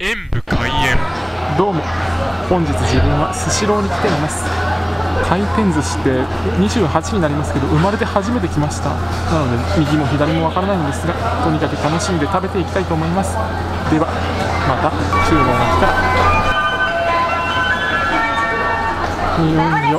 演武開演。どうも。本日自分はスシローに来ています。回転寿司って28になりますけど生まれて初めて来ました。なので右も左もわからないんですがとにかく楽しんで食べていきたいと思います。ではまた注文が来たらいよいよ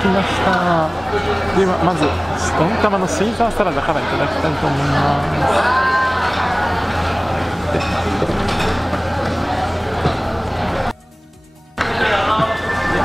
きました。ではまず温玉のシーザーサラダからいただきたいと思います。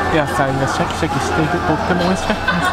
野菜がシャキシャキしていてとっても美味しかったで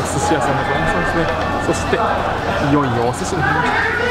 すお寿司屋さんでございますね。そしていよいよお寿司の日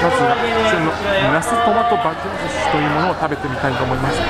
まずは普通のナストマトバジル寿司というものを食べてみたいと思います。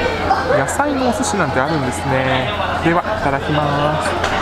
野菜のお寿司なんてあるんですね。ではいただきます。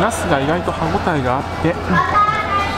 ナスが意外と歯ごたえがあって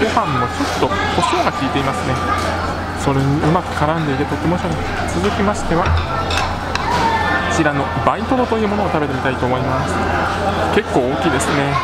ご飯もちょっと胡椒が効いていますね。それにうまく絡んでいてとてもおしゃれ続きましてはこちらのバイトロというものを食べてみたいと思います。結構大きいですね。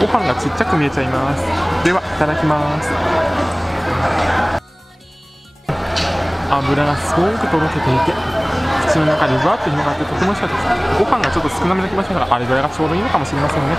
ご飯がちっちゃく見えちゃいます。ではいただきます。油がすごくとろけていて口の中にぶわっと広がってとても美味しかったですご飯がちょっと少なめな気がしながらあれぐらいがちょうどいいのかもしれませんね。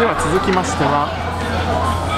では続きましては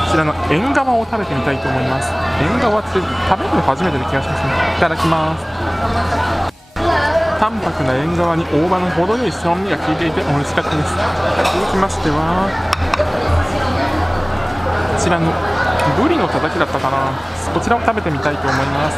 こちらの縁側を食べてみたいと思います。縁側って食べるの初めてな気がしますね。いただきます。淡白な縁側に大葉の程よい酸味が効いていて美味しかったです。続きましてはこちらのブリのたたきだったかな。こちらを食べてみたいと思います。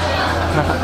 なんか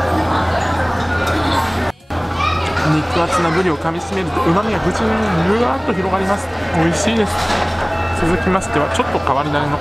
肉厚なブリを噛みしめるとうまみが口の中にぐわっと広がります。美味しいです。続きましてはちょっと変わり種の。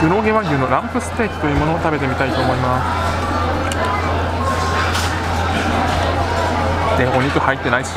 黒毛和牛のランプステーキというものを食べてみたいと思います。でお肉入ってないし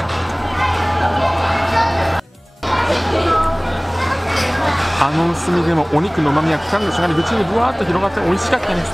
あの薄みでもお肉のうまみが噛んだ瞬間に口にぶわーっと広がって美味しかったです。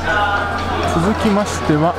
続きましては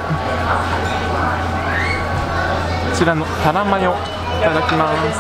ちらのタラマヨいただきます。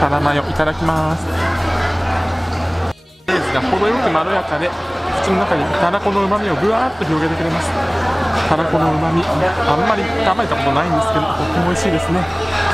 タラマヨいただきます。レーズが程よくまろやかで口の中にたらこのうまみをぐわーっと広げてくれます。たらこのうまみあんまり食べたことないんですけどとっても美味しいですね。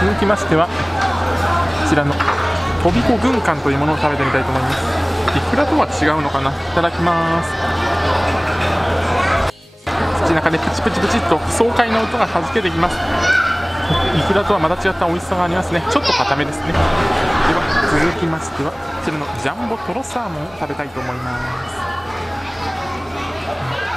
続きましてはこちらのとびこ軍艦というものを食べてみたいと思います。いくらとは違うのかな？いただきます。中でプチプチプチっと爽快な音がはじけてきます。いくらとはまた違った美味しさがありますね。ちょっと固めですね。では続きましてはこちらのジャンボトロサーモンを食べたいと思います。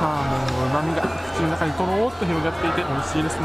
サーモンのうまみが口の中にとろーっと広がっていて美味しいですね。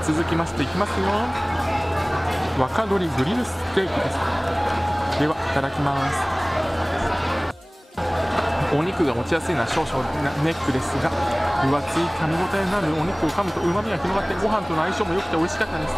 続きましていきますよ。若鶏グリルステーキです。ではいただきます。お肉が落ちやすいのは少々ネックですが分厚い噛み応えのあるお肉を噛むとうまみが広がってご飯との相性も良くて美味しかったです。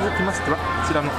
続きましてはこちらの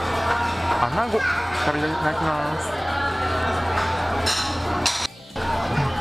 アナゴ食べていただきます。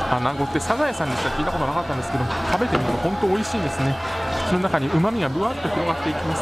アナゴってサザエさんでしか聞いたことなかったんですけど食べてみると本当美味しいですね。口の中にうまみがぶわっと広がっていきます。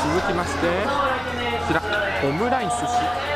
続きましてこちらオムライスし。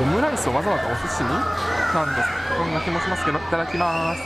オムライスをわざわざお寿司になんですそんな気もしますけどいただきます。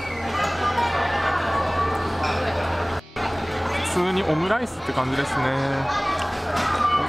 普通にオムライスって感じですね。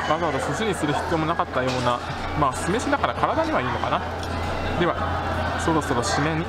わざわざ寿司にする必要もなかったようなまあ酢飯だから体にはいいのかな。ではそろそろ締めに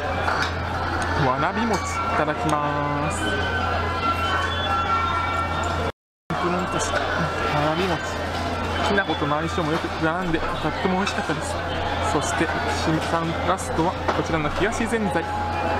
わらび餅いただきます。プルンとしたわらび餅。きな粉との相性もよく並んでとっても美味しかったです。そして新さんラストはこちらの冷やしぜんざい。い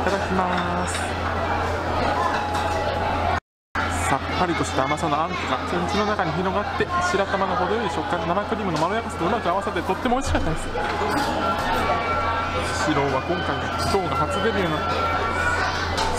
ただきます。さっぱりとした甘さのあんこが口の中に広がって白玉の程よい食感生クリームのまろやかさとうまく合わさってとっても美味しかったです。シロは今回今日が初デビューな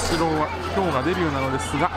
シローは今日がデビューなのですが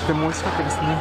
とても美味しかったですね。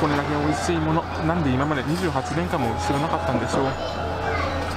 これだけ美味しいものなんで今まで28年間も知らなかったんでしょう。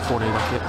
これだけ。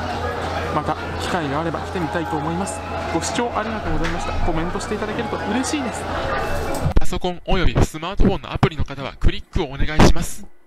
また機会があれば来てみたいと思います。ご視聴ありがとうございました。コメントしていただけると嬉しいです。パソコンおよびスマートフォンのアプリの方はクリックをお願いします。